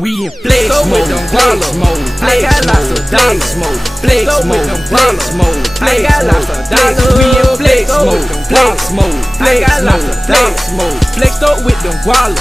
We in flex so mode, flex mode, flex mode, flex mode, flex mode, flex mode, flex mode, flex We in flex mode, flex mode, flex mode, flex mode, flexed up with them wallet.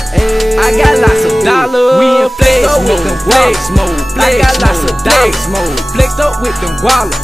I got lots of dollars. We in flex mode, flex mode, flex mode, flex mode, flexed up with them wallet.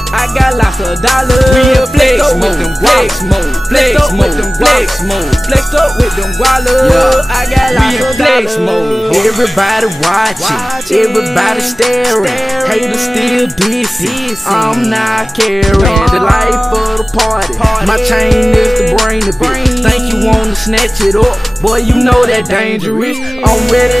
I got lots of dollars. We in flex mode, flex mode, flex mode, flex mode, flexed up with them wallet. I got lots of dollars. Everybody watching, everybody staring. Haters still dissing. I'm not caring. The life of the party. My chain is the brain of it. Think you wanna snatch it up? Boy, you know that dangerous. I'm ready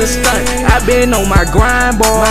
to stunt. i been on my grind, boy.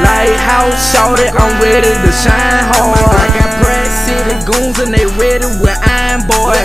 Lighthouse shouted, I'm ready to shine hard. I got press city goons and they ready with iron, boy.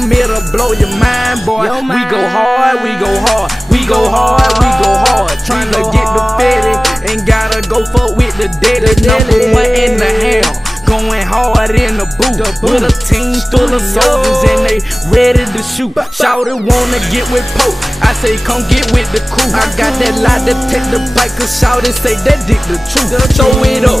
357 meter, blow your mind, boy. Your We go hard, we go hard, we go hard, we go hard. Trying to get the fetty and gotta go fuck with the daddy. Number one in the hell. Going hard in the booth with a team full of soldiers and they ready to shoot. Shouted wanna get with Pope. I say come get with the crew. I got that lie to take the bike cause shouted say that dick the truth. Throw it up,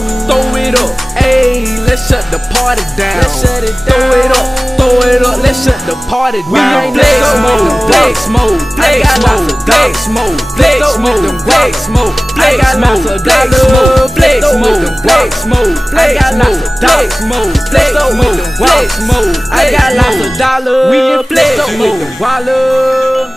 throw it up. Hey, let's shut the party down. Let's shut it Throw it up, throw it up. Let's shut the party We down. in flex Flex mode, mode, flex mode, I flex got lots mode, of flex dollars. mode, Flexed flex up with mode, them flex guala. mode, I flex got lots mode, of flex dollars. mode, flex Flexed up with mode, them flex guala. mode, I flex got lots mode, of flex dollars. mode, Flexed flex up with mode, them flex guala. mode, I flex got lots mode. of dollars. We in flex Flexed up with mode. Flex mode, flex mode, flex mode. I got lots of dollars. We in flex mode, wallet.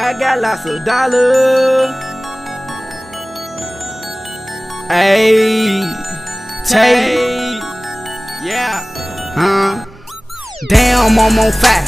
I got lots of dollars. Hey, take. Yeah. Huh? Damn, I'm on fire.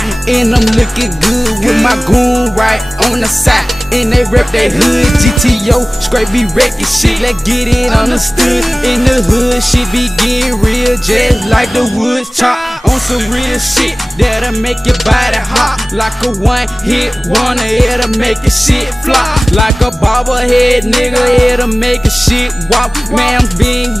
And I'm looking good with my goon right on the side. And they rep that hood, GTO, straight be wrecking shit. Let's get it understood. In the hood, shit be getting real, just like the woods chop. On some real shit that'll make your body hot. Like a one hit wonder, it'll make a shit flop. Like a bobblehead nigga, it'll make a shit wop. Man, I'm been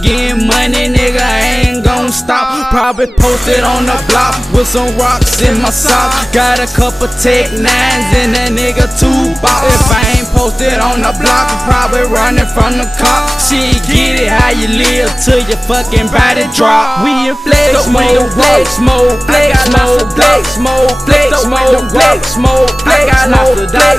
getting money, nigga, I ain't gon' stop. Probably posted on the block with some rocks in my sock. Got a couple tech nines in that nigga two box. If I ain't posted on the block, I'm probably running from the cop. Shit, get it how you live till your fucking body drop. We in flex mode, flex mode, flex mode, flex mode, flex mode, flex mode, flex mode, flex mode, flex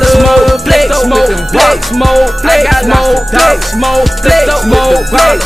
mode, flex mode, flex mode, flex mode, flex mode, flex mode, flex mode. We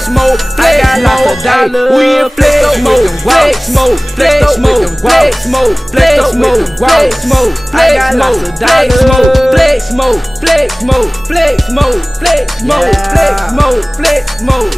in flex mode, flex mode, flex mode, flex mode, flex mode, flex mode, flex mode, flex mode, flex mode, flex. mode, flex mode, flex mode, flex mode, flex mode.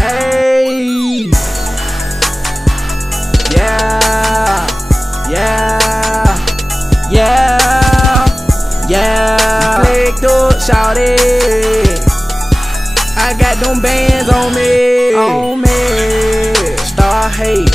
Hey. Yeah, yeah, yeah, yeah. Flicked up, shout it. I got them bands on me, on me. Star hate,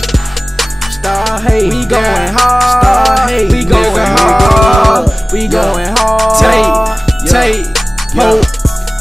star hate. We going hard, star hate. We going hard, we going hard. Take, take, Yeah. poke,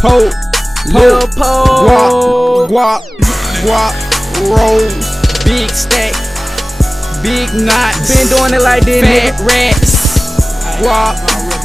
poke, Lil. Poe. Guap, guap, guap, rolls, big stack, big knots. Been doing it like this, fat rats. Guap,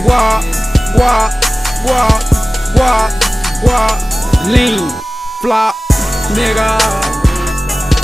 guap, guap, guap, guap, guap, lean, flop, nigga,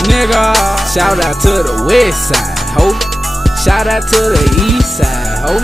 nigga. Shout out to the west side, ho. Shout out to the east side, ho.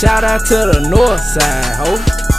Shout out to the north side, ho.